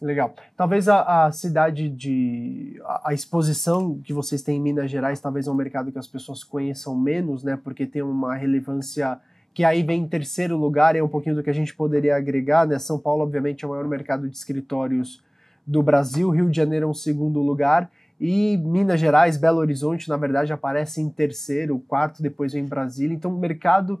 Legal. Talvez a, a cidade de. A, a, exposição que vocês têm em Minas Gerais, talvez é um mercado que as pessoas conheçam menos, né? Porque tem uma relevância que aí vem em terceiro lugar, é um pouquinho do que a gente poderia agregar, né? São Paulo, obviamente, é o maior mercado de escritórios do Brasil, Rio de Janeiro é um segundo lugar, e Minas Gerais, Belo Horizonte, na verdade, aparece em terceiro, quarto, depois vem Brasília. Então, o mercado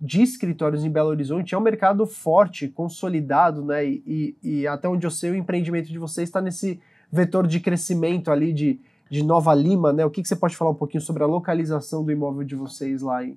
de escritórios em Belo Horizonte é um mercado forte, consolidado, né? E, e até onde eu sei, o empreendimento de vocês está nesse vetor de crescimento ali de, de Nova Lima, né? O que, que você pode falar um pouquinho sobre a localização do imóvel de vocês lá em.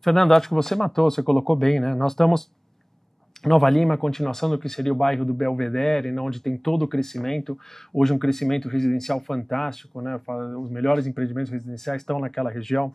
Fernando, acho que você matou, você colocou bem, né? Nós estamos Nova Lima, continuação do que seria o bairro do Belvedere, né, onde tem todo o crescimento, hoje um crescimento residencial fantástico, né, os melhores empreendimentos residenciais estão naquela região,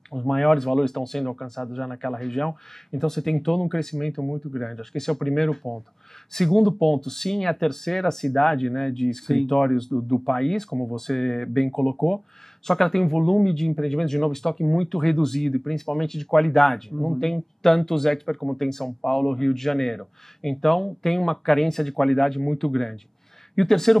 os maiores valores estão sendo alcançados já naquela região, então você tem todo um crescimento muito grande. Acho que esse é o primeiro ponto. Segundo ponto, sim, é a terceira cidade né, de escritórios do, do, país, como você bem colocou, só que ela tem um volume de empreendimentos de novo estoque muito reduzido, e principalmente de qualidade. Uhum. Não tem tantos experts como tem em São Paulo ou Rio de Janeiro. Então, tem uma carência de qualidade muito grande. E o terceiro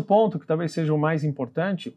ponto, que talvez seja o mais importante,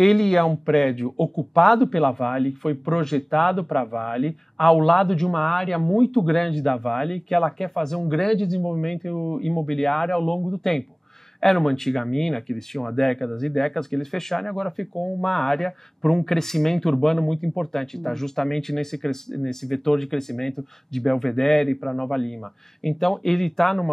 ele é um prédio ocupado pela Vale, foi projetado para a Vale, ao lado de uma área muito grande da Vale, que ela quer fazer um grande desenvolvimento imobiliário ao longo do tempo. Era uma antiga mina que eles tinham há décadas e décadas que eles fecharam e agora ficou uma área para um crescimento urbano muito importante. Está uhum. justamente nesse, nesse vetor de crescimento de Belvedere para Nova Lima. Então, ele está numa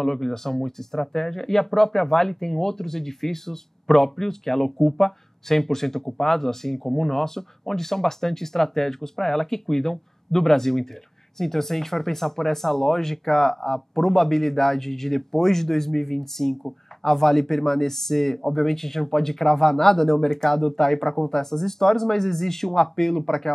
localização muito estratégica e a própria Vale tem outros edifícios próprios que ela ocupa 100% ocupados, assim como o nosso, onde são bastante estratégicos para ela, que cuidam do Brasil inteiro. Sim, então se a gente for pensar por essa lógica, a probabilidade de depois de 2025 a Vale permanecer, obviamente a gente não pode cravar nada, né? O mercado está aí para contar essas histórias, mas existe um apelo para que a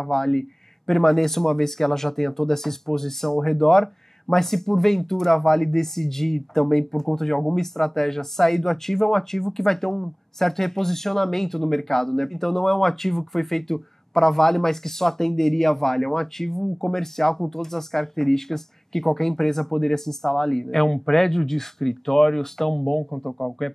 Vale permaneça uma vez que ela já tenha toda essa exposição ao redor mas se porventura a Vale decidir também por conta de alguma estratégia sair do ativo, é um ativo que vai ter um certo reposicionamento no mercado, né? Então não é um ativo que foi feito para Vale, mas que só atenderia a Vale, é um ativo comercial com todas as características que qualquer empresa poderia se instalar ali. Né? É um prédio de escritórios tão bom quanto qualquer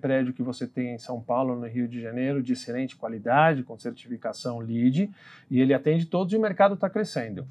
prédio que você tem em São Paulo, no Rio de Janeiro, de excelente qualidade, com certificação LEED, e ele atende todos e o mercado está crescendo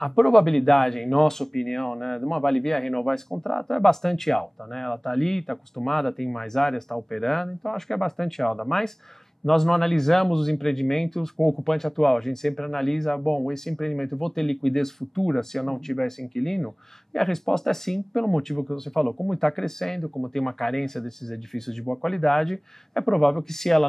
a probabilidade, em nossa opinião, né, de uma Vale Via renovar esse contrato é bastante alta. Né? Ela está ali, está acostumada, tem mais áreas, está operando, então acho que é bastante alta. Mas nós não analisamos os empreendimentos com o ocupante atual. A gente sempre analisa, bom, esse empreendimento, vou ter liquidez futura se eu não tiver esse inquilino? E a resposta é sim, pelo motivo que você falou. Como está crescendo, como tem uma carência desses edifícios de boa qualidade, é provável que se ela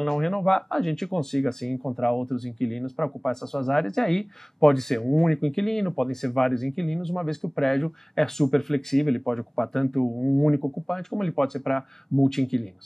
não renovar, a gente consiga, assim, encontrar outros inquilinos para ocupar essas suas áreas. E aí pode ser um único inquilino, podem ser vários inquilinos, uma vez que o prédio é super flexível, ele pode ocupar tanto um único ocupante, como ele pode ser para multi-inquilinos.